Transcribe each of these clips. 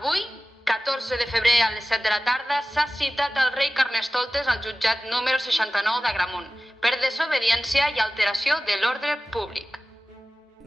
Avui, 14 de febrer a les 7 de la tarda, s'ha citat el rei Carnestoltes al jutjat número 69 d'Agramunt per desobediència i alteració de l'ordre públic.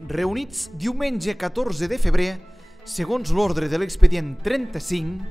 Reunits diumenge 14 de febrer, segons l'ordre de l'expedient 35,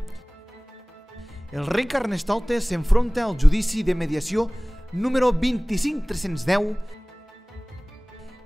el rei Carnestoltes s'enfronta al judici de mediació número 25310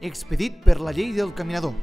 expedit per la llei del caminador.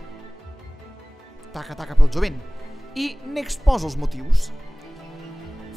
Taca, taca pel jovent. I n'exposa els motius.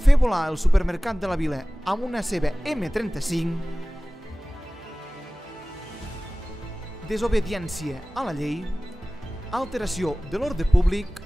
Fer volar el supermercat de la vila amb una seva M35 desobediència a la llei, alteració de l'ordre públic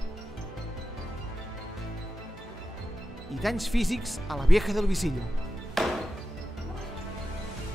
i danys físics a la vieja del Visillo.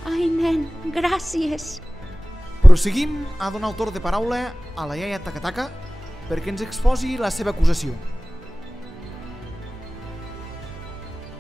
Ai, nen, gràcies. Proseguim a donar el torn de paraula a la iaia Takataka perquè ens exposi la seva acusació.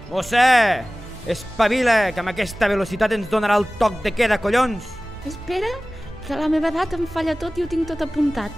Mossè, espavila, que amb aquesta velocitat ens donarà el toc de queda, collons! Espera, que a la meva edat em falla tot i ho tinc tot apuntat.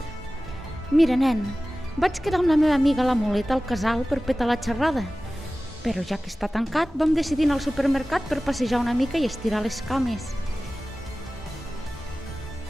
Mira, nen, vaig quedar amb la meva amiga la muleta al casal per petar la xerrada. Però ja que està tancat, vam decidir anar al supermercat per passejar una mica i estirar les cames.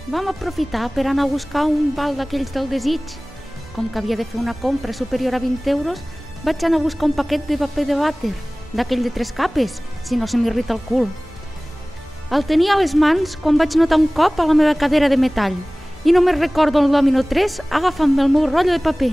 Vam aprofitar per anar a buscar un val d'aquells del desig. Com que havia de fer una compra superior a 20 euros, vaig anar a buscar un paquet de paper de vàter, d'aquell de tres capes, si no se m'irrita el cul. El tenia a les mans quan vaig notar un cop a la meva cadera de metall i només recordo el Domino 3 agafant-me el meu rotllo de paper.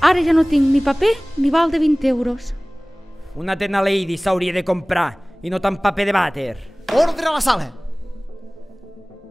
Ara ja no tinc ni paper ni val de 20 euros. Una tena lady s'hauria de comprar i no tant paper de vàter. Ordre a la sala!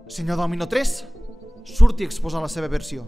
Senyor Domino 3, surti a exposar la seva versió.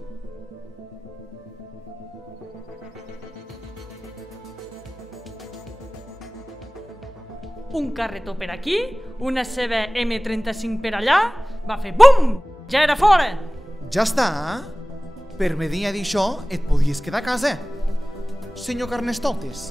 Un carretó per aquí, una seva M35 per allà, va fer BUM! Ja era fora! Ja està, Per me dir d'això et podies quedar a casa. Senyor Carnestoltes,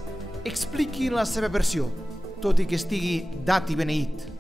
expliqui la seva versió, tot i que estigui dat i beneït.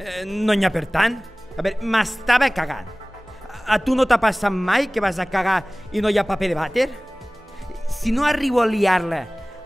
Eh, no n'hi ha per tant. A veure, m'estava cagant. A tu no t'ha passat mai que vas a cagar i no hi ha paper de vàter? Si no arribo a liar-la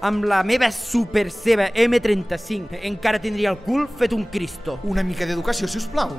amb la meva super seva M35, encara tindria el cul fet un cristo. Una mica d'educació, si us plau.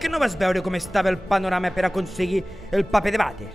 Que no vas veure com estava el panorama per aconseguir el paper de vàter?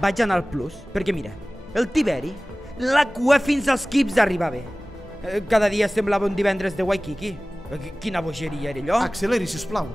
Vaig anar al plus, perquè mira, el Tiberi, la cua fins als quips arribava. Eh, Cada dia semblava un divendres de Waikiki. Quina bogeria era allò. Acceleri, si us plau.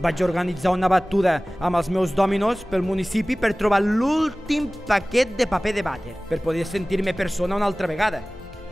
Vaig organitzar una batuda amb els meus dòminos pel municipi per trobar l'últim paquet de paper de vàter, per poder sentir-me persona una altra vegada.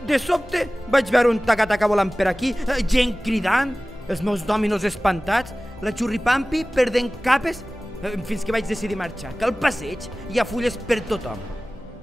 De sobte vaig veure un taca-taca volant per aquí, eh, gent cridant, els meus dòminos espantats, la xurripampi perdent capes, eh, fins que vaig decidir marxar, que al passeig hi ha fulles per tothom.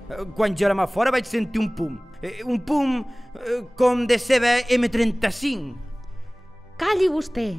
Eh, Quan jo érem a fora vaig sentir un pum, un pum com de seva M35. Calli vostè!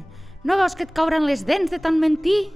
No veus que et cauran les dents de tant mentir?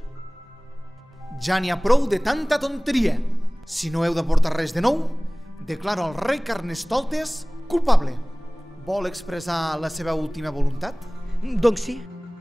Ja n'hi ha prou de tanta tonteria. Si no heu de portar res de nou, declaro el rei Carnestoltes culpable. Vol expressar la seva última voluntat? Doncs sí.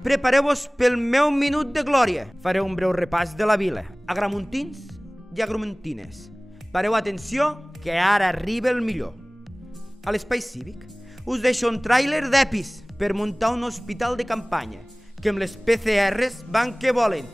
Prepareu-vos pel meu minut de glòria. Faré un breu repàs de la vila. Agramuntins i agramuntines. Pareu atenció, que ara arriba el millor. A l'espai cívic us deixo un tràiler d'EPIs per muntar un hospital de campanya, que amb les PCRs van que volen,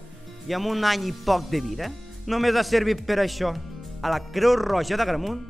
i amb un any i poc de vida només ha servit per això. A la Creu Roja d'Agramunt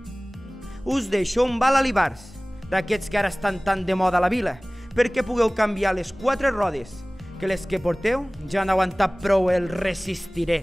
us deixo un val a l'Ibars, d'aquests que ara estan tan de moda a la vila, perquè pugueu canviar les quatre rodes, que les que porteu ja han aguantat prou el resistiré.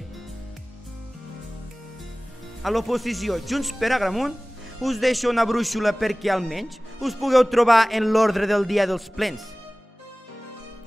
A l'oposició Junts per Agramunt us deixo una brúixola perquè almenys us pugueu trobar en l'ordre del dia dels plens.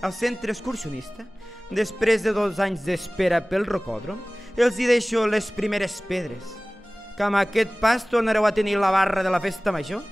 Al centre excursionista, després de dos anys d'espera pel rocòdrom, els hi deixo les primeres pedres. Que amb aquest pas tornareu a tenir la barra de la festa major,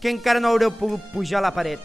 que encara no haureu pogut pujar la paret.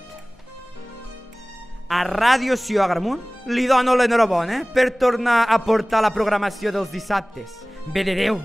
A Ràdio Sió Agramunt li dono l'enhorabona per tornar a portar la programació dels dissabtes. Bé de Déu,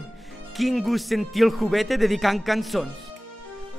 quin gust sentir el jovete dedicant cançons.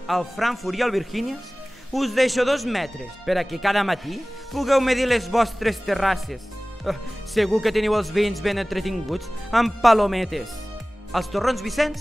Al Frankfurt i al Virgínies us deixo dos metres per a que cada matí pugueu medir les vostres terrasses. Uh, segur que teniu els veïns ben entretinguts amb palometes. Als torrons Vicenç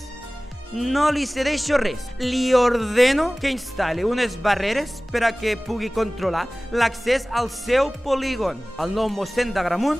no li cedeixo res. Li ordeno que instal·li unes barreres per a que pugui controlar l'accés al seu polígon. Al nou mossèn d'Agramunt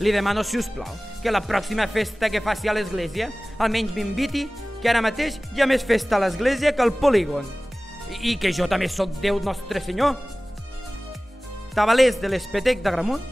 li demano, si us plau, que la pròxima festa que faci a l'església almenys m'inviti, que ara mateix hi ha més festa a l'església que al polígon. I, I que jo també sóc Déu Nostre Senyor. Tabalers de l'Espetec d'Agramunt,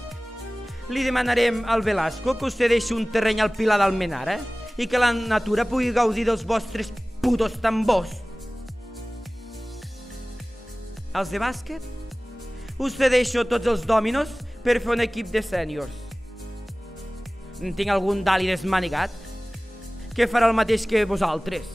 li demanarem al Velasco que us cedeixi un terreny al Pilar d'Almenara eh? i que la natura pugui gaudir dels vostres putos tambors. Els de bàsquet? Us cedeixo tots els dòminos per fer un equip de sèniors. Tinc algun dali desmanigat que farà el mateix que vosaltres.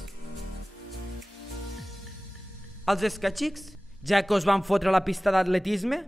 Els escachics, ja que us van fotre la pista d'atletisme,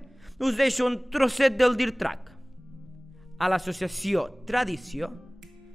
us deixo un trosset del dirt track. A l'associació Tradició,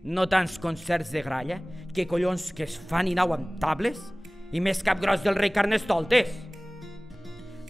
no tants concerts de gralla, que collons que es fan inaguantables, i més cap gros del rei Carnestoltes.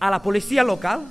A la policia local,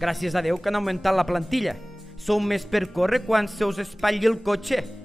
gràcies a Déu que han augmentat la plantilla, sou més per córrer quan se us espatlli el cotxe.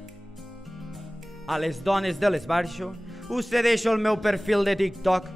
A les dones de l'esbarxo, us cedeixo el meu perfil de TikTok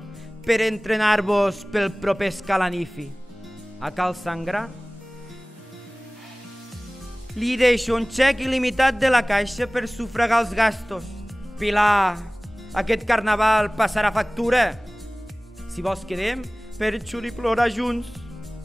per entrenar-vos pel proper escalanifi. A Cal Sangrar, li deixo un xec il·limitat de la caixa per sufragar els gastos. Pilar, aquest carnaval passarà factura. Si vols quedem per xuriplorar junts.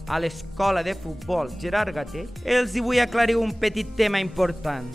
A l'escola de futbol Gerard Gatell els hi vull aclarir un petit tema important.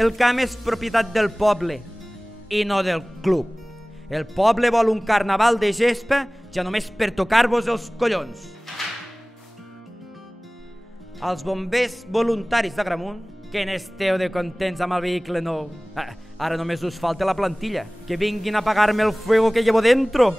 El camp és propietat del poble i no del club. El poble vol un carnaval de gespa ja només per tocar-vos els collons. Els bombers voluntaris de Gramunt, que n'esteu de contents amb el vehicle nou. Ah, ara només us falta la plantilla, que vinguin a pagar-me el fuego que llevo dentro.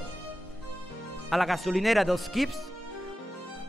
A la gasolinera dels Quips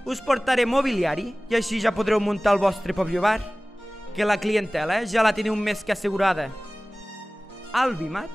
us portaré mobiliari i així ja podreu muntar el vostre propi bar, que la clientela ja la teniu més que assegurada. Al Bimat,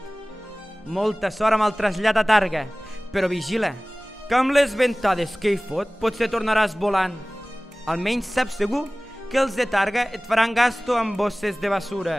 molta sort amb el trasllat a Targa, però vigila, que amb les ventades que hi fot potser tornaràs volant. Almenys saps segur que els de Targa et faran gasto amb bosses de basura.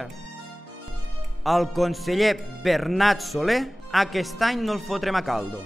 El conseller Bernat Soler aquest any no el fotrem a caldo,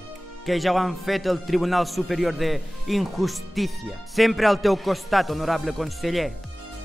que ja ho han fet el Tribunal Superior de Injustícia. Sempre al teu costat, honorable conseller.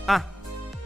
Ah,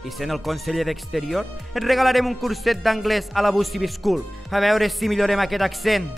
i sent el conseller d'Exterior, et regalarem un curset d'anglès a la Bussi School, a veure si millorem aquest accent.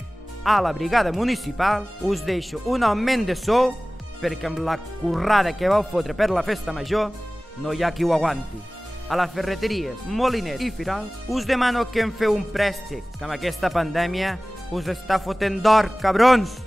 A la brigada municipal us deixo un augment de sou perquè amb la currada que vau fotre per la festa major no hi ha qui ho aguanti. A la ferreteries, Molinet i Firal us demano que em feu un préstec, que amb aquesta pandèmia us està fotent d'or, cabrons!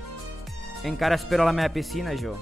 Encara espero la meva piscina, jo.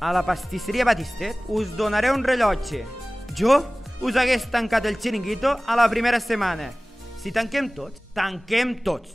A la pastisseria Batistet us donaré un rellotge. Jo us hagués tancat el xiringuito a la primera setmana. Si tanquem tots, tanquem tots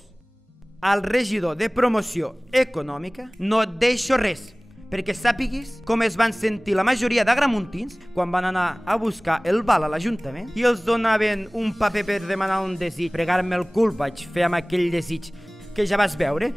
al regidor de promoció econòmica no et deixo res, perquè sàpiguis com es van sentir la majoria d'agramuntins quan van anar a buscar el val a l'Ajuntament i els donaven un paper per demanar un desig. Pregar-me el cul vaig fer amb aquell desig que ja vas veure,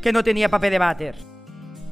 que no tenia paper de vàter.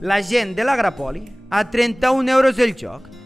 La gent de l'Agrapoli, a 31 euros el joc.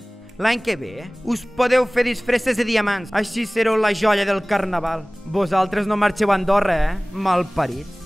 L'any que ve us podeu fer disfresses de diamants, així sereu la joia del carnaval. Vosaltres no marxeu a Andorra, eh? Malparits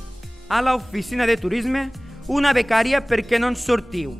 a l'oficina de turisme una becària perquè no en sortiu.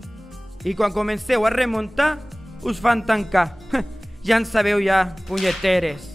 I quan comenceu a remuntar, us fan tancar. ja en sabeu ja, punyeteres.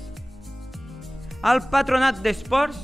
Al patronat d'esports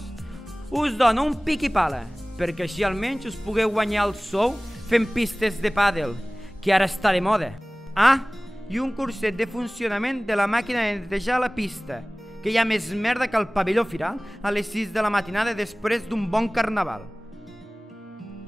us dona un pic i pala, perquè així almenys us pugueu guanyar el sou fent pistes de pàdel, que ara està de moda. Ah, i un curset de funcionament de la màquina de netejar la pista, que hi ha més merda que el pavelló firal a les 6 de la matinada després d'un bon carnaval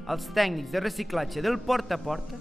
als tècnics de reciclatge del porta a porta,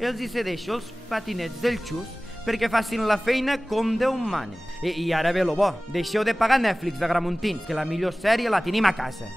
els hi cedeixo els patinets del xus perquè facin la feina com Déu mane. I, I ara ve lo bo, deixeu de pagar Netflix de Gramontins, que la millor sèrie la tenim a casa.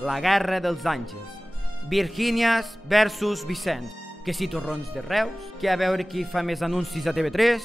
La Guerra dels Àngels. Virgínias versus Vicenç. Que si torrons de Reus, que a veure qui fa més anuncis a TV3,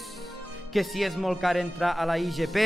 que si és molt car entrar a la IGP,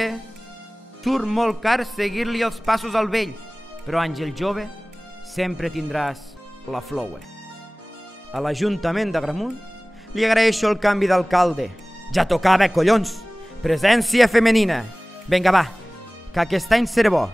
surt molt car seguir-li els passos al vell, però Àngel jove sempre tindràs la floue. a l'Ajuntament d'Agramunt, li agraeixo el canvi d'alcalde. Ja tocava, collons! Presència femenina. Vinga, va, que aquest any serà bo.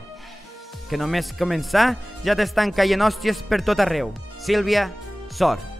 Que només començar ja t'estan caient hòsties per tot arreu. Sílvia, sort.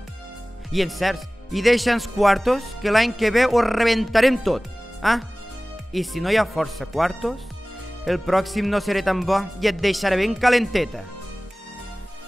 I encerts, i deixa'ns quartos que l'any que ve ho rebentarem tot. Ah? I si no hi ha força quartos, el pròxim no seré tan bo i et deixaré ben calenteta.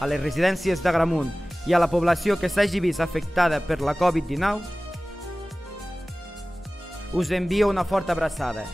A les residències d'Agramunt i a la població que s'hagi vist afectada per la Covid-19, us envio una forta abraçada.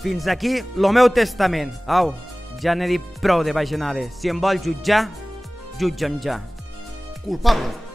Fins aquí lo meu testament. Au, ja n'he dit prou de bajanades. Si em vol jutjar, jutja'm ja. Culpable.